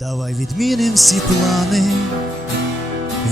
Давай відміним всі плани,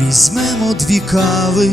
візьмемо дві кави,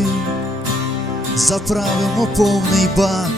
заправимо повний бак.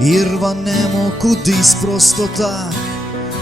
І рванемо кудись просто так,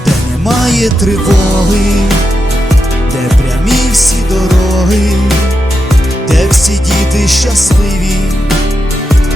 де немає тривоги, де прямі всі дороги, де всі діти щасливі,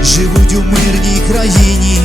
живуть у мирній країні.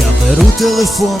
Я беру телефон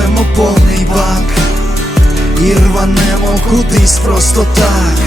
заправимо повний бак і рванемо кудись просто так,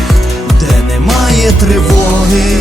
де немає тривоги,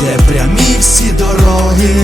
де прямі всі дороги,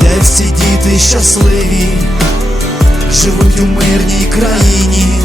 де всі діти щасливі, живуть у мирній країні.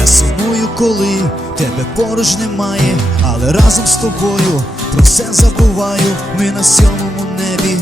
Я сумую, коли тебе поруч немає, але разом з тобою про все забуваю. Ми на сьомому небі,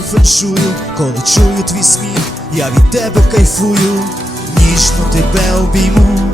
все пофеншую, коли чую твій сміх, я від тебе кайфую, ніжно тебе обійму,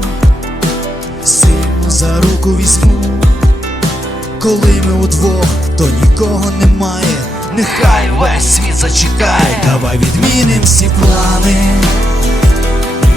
сильно за руку візьму. Коли ми удвох, то нікого немає, нехай весь світ зачекає. Давай відміним всі плани.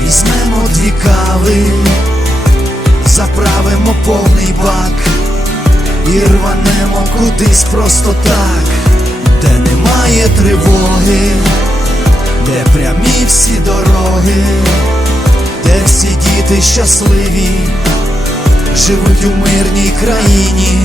Візьмемо дві кави, заправимо повний бак. І рванемо кудись просто так, тривоги, де прямі всі дороги, де всі діти щасливі, живуть у мирній країні.